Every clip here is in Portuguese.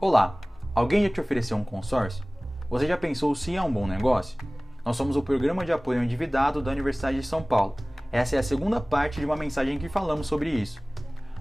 Olá, alguém já te ofereceu um consórcio? Você já pensou se é um bom negócio? Nós somos o Programa de Apoio ao Endividado da Universidade de São Paulo. Essa é a segunda parte de uma mensagem que falamos sobre isso.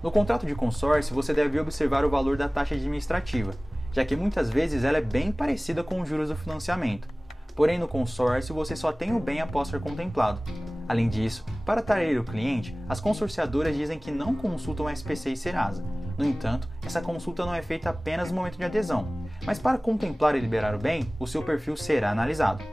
No contrato de consórcio, você deve observar o valor da taxa administrativa, já que muitas vezes ela é bem parecida com os juros do financiamento. Porém, no consórcio, você só tem o bem após ser contemplado. Além disso, para atrair o cliente, as consorciadoras dizem que não consultam a SPC e Serasa, no entanto, essa consulta não é feita apenas no momento de adesão, mas para contemplar e liberar o bem, o seu perfil será analisado.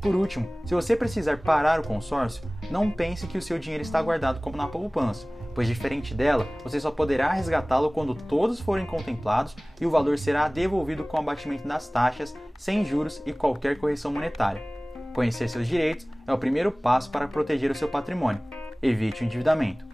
Por último, se você precisar parar o consórcio, não pense que o seu dinheiro está guardado como na poupança, pois diferente dela, você só poderá resgatá-lo quando todos forem contemplados e o valor será devolvido com abatimento das taxas, sem juros e qualquer correção monetária. Conhecer seus direitos é o primeiro passo para proteger o seu patrimônio. Evite o endividamento.